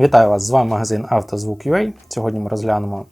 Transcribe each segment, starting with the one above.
Вітаю вас! З вами магазин «Автозвук.UA». Сьогодні ми розглянемо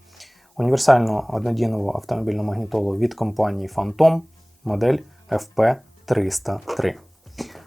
універсальну однодійнову автомобільну магнітолу від компанії Phantom модель FP303.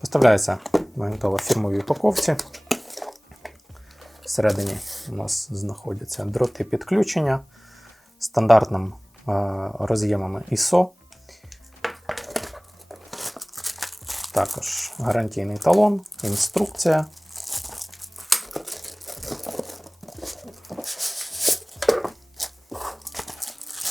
Поставляється магнітола в фірмовій упаковці. Всередині у нас знаходяться дроти підключення стандартним е, роз'ємами ISO. Також гарантійний талон, інструкція.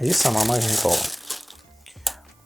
І сама магнітола.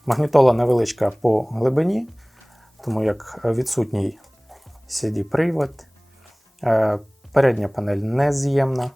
Магнітола невеличка по глибині, тому як відсутній CD-привод. Е, Передня панель нез'ємна.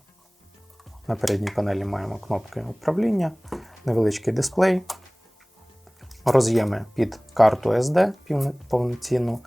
На передній панелі маємо кнопки управління, невеличкий дисплей, роз'єми під карту SD повноцінну,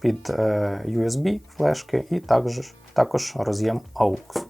під е, USB флешки і також, також роз'єм AUX.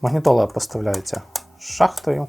Магнітола поставляється шахтою.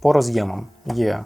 По роз'ємам є е,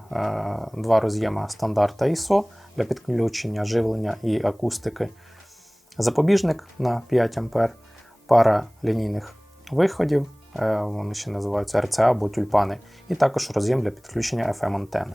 два роз'єми стандарта ISO для підключення живлення і акустики. Запобіжник на 5 А, пара лінійних виходів, е, вони ще називаються RCA або тюльпани, і також роз'єм для підключення FM-антени.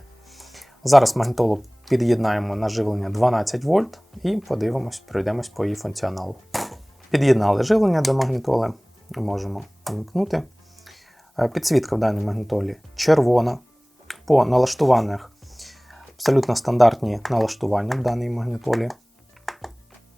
Зараз магнітолу під'єднаємо на живлення 12 вольт і подивимось, пройдемось по її функціоналу. Під'єднали живлення до магнітоли, можемо вимкнути. Е, Підсвітка в даній магнітолі червона. По налаштуваннях абсолютно стандартні налаштування в даній магнітолі.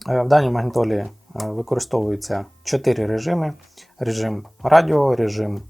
Е, В даній магнітолі е, використовуються 4 режими: режим радіо, режим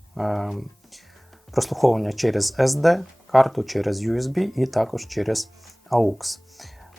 прослуховування через SD, карту через USB і також через AUX.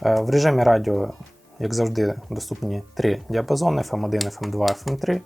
В режимі радіо, як завжди, доступні три діапазони FM1, FM2, FM3.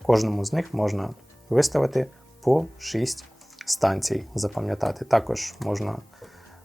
В кожному з них можна виставити по 6 станцій запам'ятати. Також можна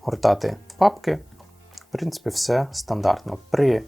гортати папки. В принципі, все стандартно. При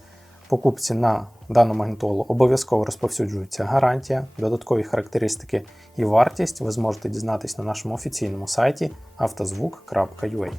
покупці на дану магнітолу обов'язково розповсюджується гарантія, додаткові характеристики і вартість ви зможете дізнатись на нашому офіційному сайті автозвук.ua.